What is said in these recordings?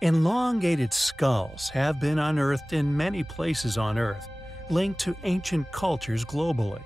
Elongated skulls have been unearthed in many places on Earth, linked to ancient cultures globally.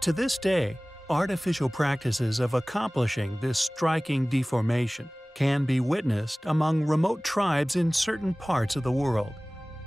To this day, artificial practices of accomplishing this striking deformation can be witnessed among remote tribes in certain parts of the world.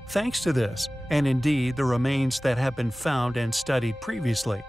Thanks to this, and indeed the remains that have been found and studied previously,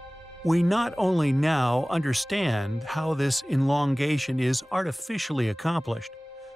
we not only now understand how this elongation is artificially accomplished,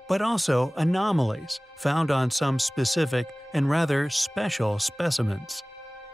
but also anomalies found on some specific and rather special specimens.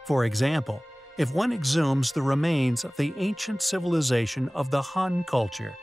For example, if one exhumes the remains of the ancient civilization of the Han culture,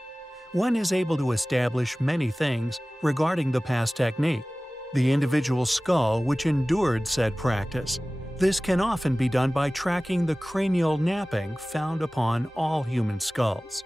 one is able to establish many things regarding the past technique, the individual skull which endured said practice. This can often be done by tracking the cranial napping found upon all human skulls.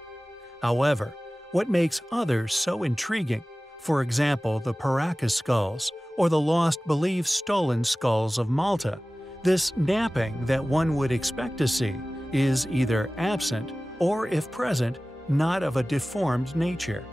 However, what makes others so intriguing for example the Paracas skulls or the lost believed stolen skulls of Malta, this napping that one would expect to see is either absent or, if present, not of a deformed nature,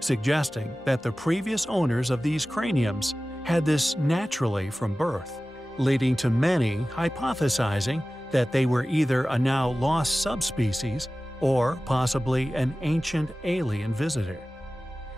suggesting that the previous owners of these craniums had this naturally from birth, leading to many hypothesizing that they were either a now lost subspecies or possibly an ancient alien visitor.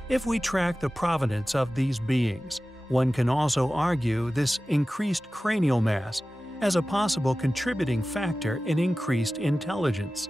If we track the provenance of these beings, one can also argue this increased cranial mass as a possible contributing factor in increased intelligence.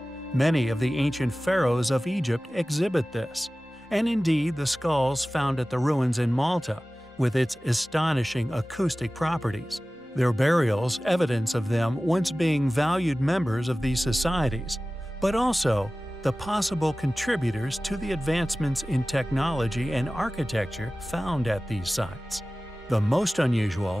Many of the ancient pharaohs of Egypt exhibit this, and indeed the skulls found at the ruins in Malta, with its astonishing acoustic properties. Their burials evidence of them once being valued members of these societies, but also the possible contributors to the advancements in technology and architecture found at these sites. The most unusual,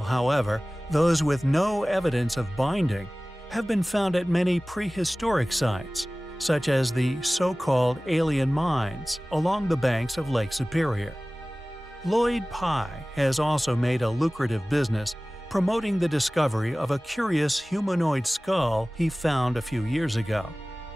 however, those with no evidence of binding, have been found at many prehistoric sites, such as the so-called alien mines along the banks of Lake Superior. Lloyd Pye has also made a lucrative business promoting the discovery of a curious humanoid skull he found a few years ago.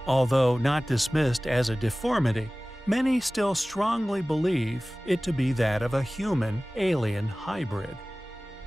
Although not dismissed as a deformity, many still strongly believe it to be that of a human-alien hybrid.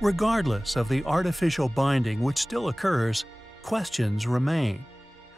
Regardless of the artificial binding which still occurs, questions remain.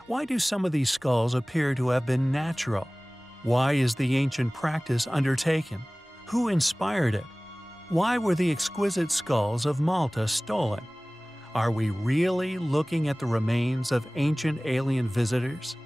Why do some of these skulls appear to have been natural? Why is the ancient practice undertaken? Who inspired it? Why were the exquisite skulls of Malta stolen? Are we really looking at the remains of ancient alien visitors?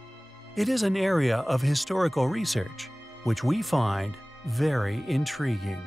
It is an area of historical research which we find very intriguing.